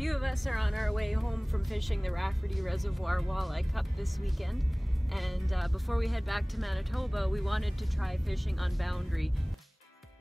few of us are on our way home from fishing the Rafferty Reservoir Walleye Cup this weekend. And uh, before we head back to Manitoba, we wanted to try fishing on Boundary.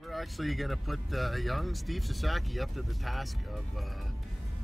We're actually going to put uh, young Steve Sasaki up to the task of uh,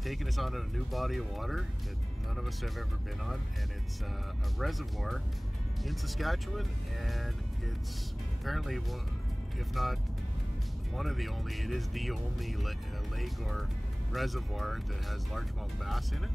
taking us onto a new body of water that none of us have ever been on. And it's uh, a reservoir in Saskatchewan. And it's apparently, if not one of the only, it is the only uh, lake or reservoir that has largemouth bass in it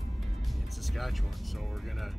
in Saskatchewan. So we're going to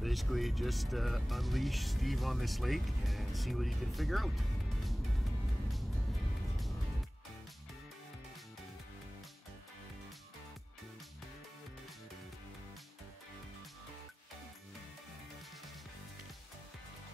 basically just uh, unleash Steve on this lake and see what he can figure out.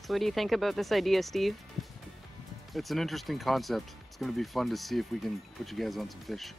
So what do you think about this idea, Steve? It's an interesting concept. It's going to be fun to see if we can put you guys on some fish.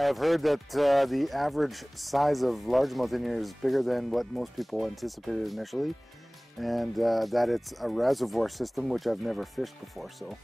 I have heard that uh, the average size of largemouth in here is bigger than what most people anticipated initially, and uh, that it's a reservoir system, which I've never fished before. So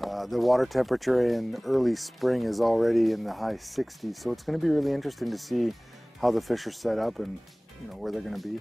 uh, the water temperature in early spring is already in the high 60s, so it's going to be really interesting to see how the fish are set up and you know where they're going to be.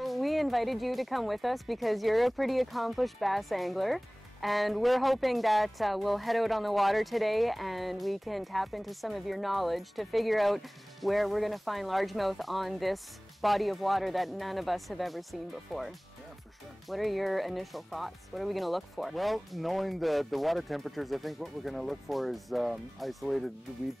We invited you to come with us because you're a pretty accomplished bass angler and we're hoping that uh, we'll head out on the water today and we can tap into some of your knowledge to figure out where we're going to find largemouth on this body of water that none of us have ever seen before. Yeah, for sure. What are your initial thoughts? What are we going to look for? Well, knowing the, the water temperatures, I think what we're going to look for is um, isolated weed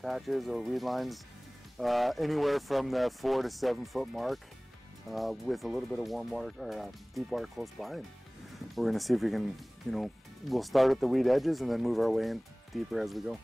patches or weed lines uh, anywhere from the four to seven foot mark uh, with a little bit of warm water or uh, deep water close by. And we're going to see if we can, you know, we'll start at the weed edges and then move our way in deeper as we go.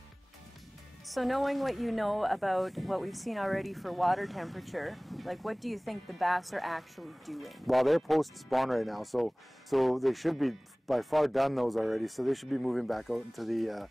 So knowing what you know about what we've seen already for water temperature, like what do you think the bass are actually doing? Well, they're post spawn right now, so so they should be by far done those already. So they should be moving back out into the. Uh,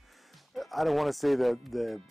I don't want to say the the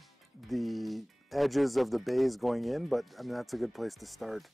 the edges of the bays going in, but I mean that's a good place to start.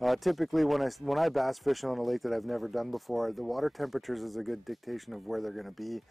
Uh, typically, when I when I bass fishing on a lake that I've never done before, the water temperatures is a good dictation of where they're going to be.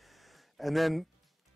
And then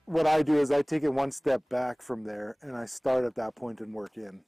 what I do is I take it one step back from there, and I start at that point and work in.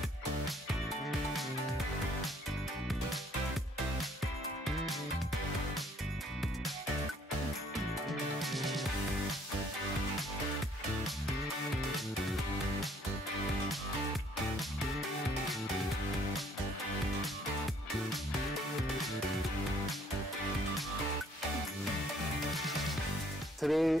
Today,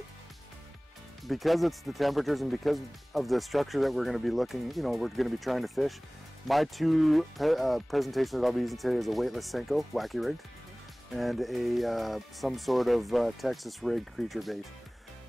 because it's the temperatures and because of the structure that we're going to be looking, you know, we're going to be trying to fish, my two uh, presentations that I'll be using today is a weightless Senko, wacky rigged, and a uh, some sort of uh, Texas rig creature bait.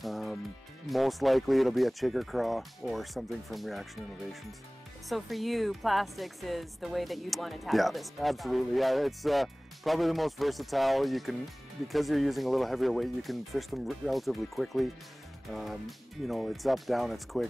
Um, most likely it'll be a chigger craw or something from Reaction Innovations. So for you, plastics is the way that you'd want to tackle yeah, this. Absolutely, yeah. It's uh, probably the most versatile. You can, because you're using a little heavier weight, you can fish them relatively quickly. Um, you know, it's up, down, it's quick,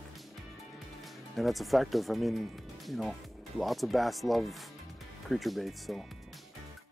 and it's effective. I mean, you know, lots of bass love creature baits. So. Is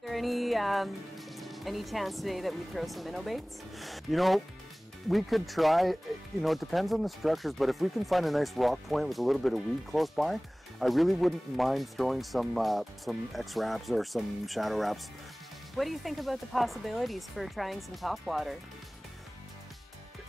there any um, any chance today that we throw some minnow baits? You know, we could try, you know, it depends on the structures, but if we can find a nice rock point with a little bit of weed close by, I really wouldn't mind throwing some uh, some X-Raps or some Shadow Raps. What do you think about the possibilities for trying some top water?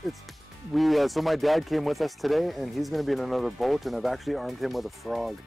It's we uh, so my dad came with us today, and he's going to be in another boat, and I've actually armed him with a frog.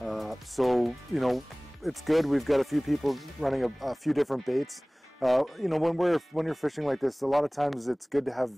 Uh, so you know, it's good. We've got a few people running a, a few different baits. Uh, you know, when we're when you're fishing like this, a lot of times it's good to have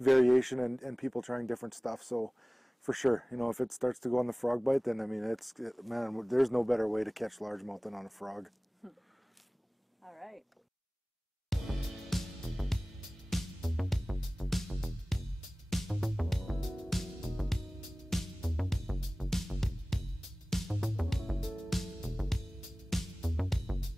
variation and, and people trying different stuff. So for sure, you know, if it starts to go on the frog bite, then I mean, it's man, there's no better way to catch largemouth than on a frog.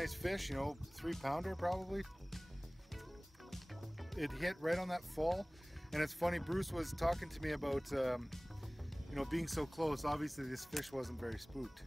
Nice fish, you know, three pounder probably. It hit right on that fall. And it's funny, Bruce was talking to me about, um, you know, being so close. Obviously this fish wasn't very spooked.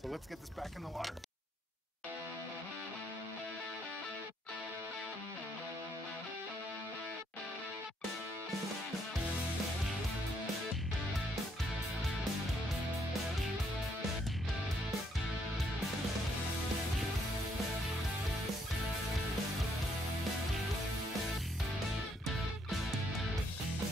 So let's get this back in the water.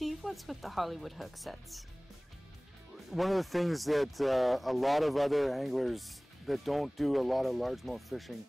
Steve, what's with the Hollywood hook sets? One of the things that uh, a lot of other anglers that don't do a lot of largemouth fishing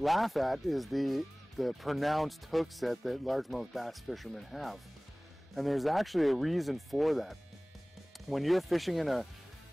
laugh at is the, the pronounced hook set that largemouth bass fishermen have. And there's actually a reason for that. When you're fishing in a,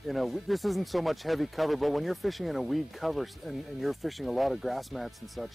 in a, this isn't so much heavy cover, but when you're fishing in a weed cover and, and you're fishing a lot of grass mats and such,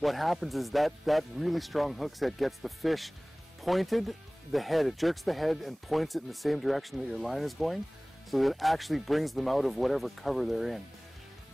what happens is that that really strong hook set gets the fish pointed the head, it jerks the head and points it in the same direction that your line is going so that it actually brings them out of whatever cover they're in.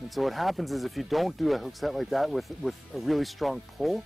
And so what happens is if you don't do a hook set like that with, with a really strong pull,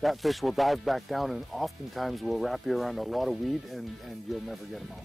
that fish will dive back down and oftentimes will wrap you around a lot of weed and, and you'll never get them out.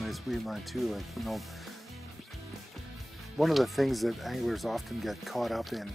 Nice weed line too like you know one of the things that anglers often get caught up in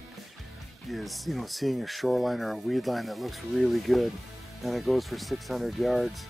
is you know seeing a shoreline or a weed line that looks really good and it goes for 600 yards.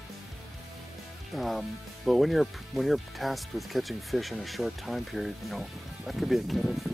Um, but when you're when you're tasked with catching fish in a short time period you know that could be a killer for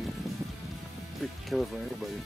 big killer for anybody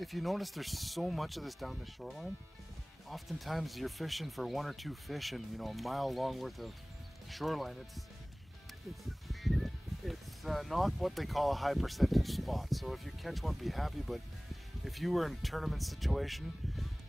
if you notice there's so much of this down the shoreline, oftentimes you're fishing for one or two fish and you know a mile long worth of shoreline. It's it's it's uh, not what they call a high percentage spot. So if you catch one, be happy. But if you were in tournament situation,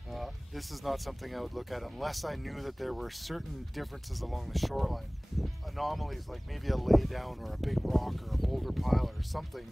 uh, this is not something I would look at unless I knew that there were certain differences along the shoreline. Anomalies like maybe a lay down or a big rock or a boulder pile or something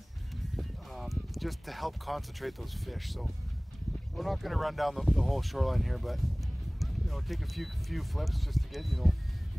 um, just to help concentrate those fish. So we're not going to run down the, the, whole shoreline here, but you know, take a few few flips just to get you know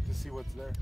to see what's there.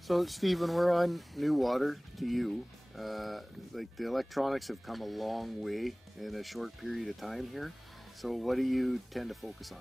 So Stephen, we're on new water to you. Uh, like the electronics have come a long way in a short period of time here. So what do you tend to focus on?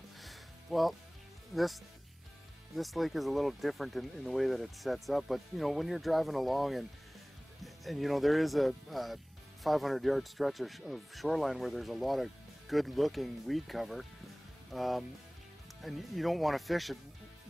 Well, this this lake is a little different in, in, the way that it sets up. But you know, when you're driving along and and you know there is a, a 500 yard stretch of, of, shoreline where there's a lot of good looking weed cover, um, and you, don't want to fish it.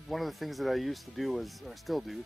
One of the things that I used to do was, or still do,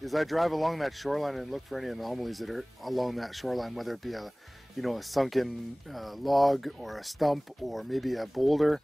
is I drive along that shoreline and look for any anomalies that are along that shoreline, whether it be a, you know, a sunken uh, log or a stump or maybe a boulder.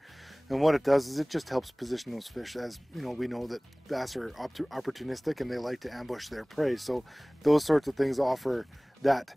And what it does is it just helps position those fish as, you know, we know that bass are opportunistic and they like to ambush their prey. So those sorts of things offer that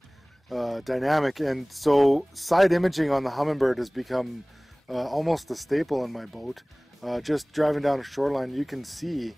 uh, dynamic. And so side imaging on the Humminbird has become uh, almost a staple in my boat. Uh, just driving down a shoreline, you can see,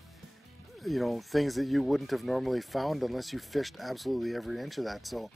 you know, things that you wouldn't have normally found unless you fished absolutely every inch of that. So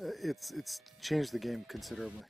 uh, it's, it's changed the game considerably.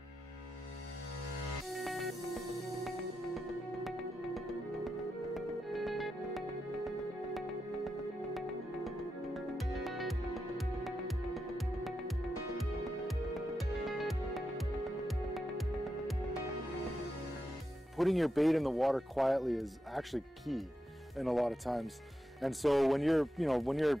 Putting your bait in the water quietly is actually key in a lot of times. And so when you're, you know, when you're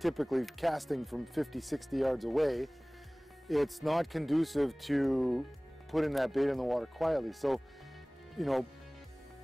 typically casting from 50, 60 yards away, it's not conducive to putting that bait in the water quietly. So, you know,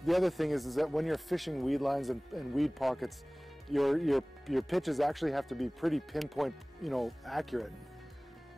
the other thing is, is that when you're fishing weed lines and, and weed pockets, your your your pitches actually have to be pretty pinpoint, you know, accurate,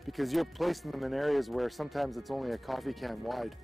because you're placing them in areas where sometimes it's only a coffee can wide,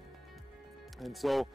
and so,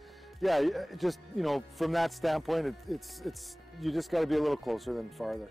yeah, just you know, from that standpoint, it, it's it's you just got to be a little closer than farther.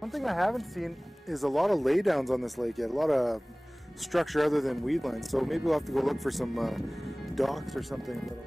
One thing I haven't seen is a lot of laydowns on this lake yet, a lot of structure other than weed lines. So maybe we'll have to go look for some uh, docks or something. Little.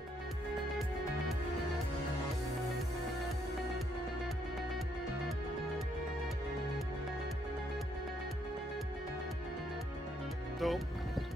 So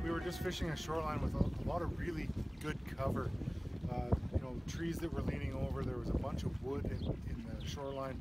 we were just fishing a shoreline with a, lot of really good cover. Uh, you know, trees that were leaning over. There was a bunch of wood in, in the shoreline.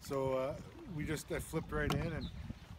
So uh, we just I flipped right in and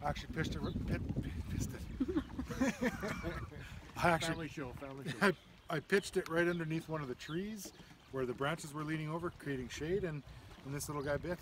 actually pitched it. Pit, pissed it. I actually family show, family show. I, I pitched it right underneath one of the trees where the branches were leaning over, creating shade, and, and this little guy bit.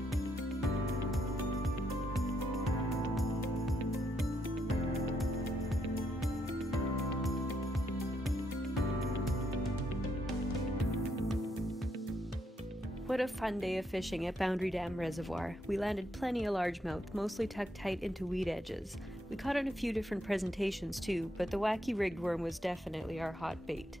What a fun day of fishing at Boundary Dam Reservoir. We landed plenty of largemouth, mostly tucked tight into weed edges. We caught on a few different presentations too, but the wacky rigged worm was definitely our hot bait.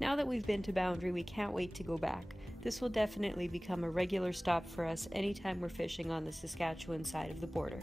Now that we've been to Boundary, we can't wait to go back. This will definitely become a regular stop for us anytime we're fishing on the Saskatchewan side of the border.